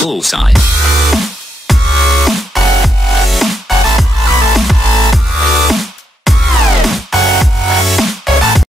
Bullseye.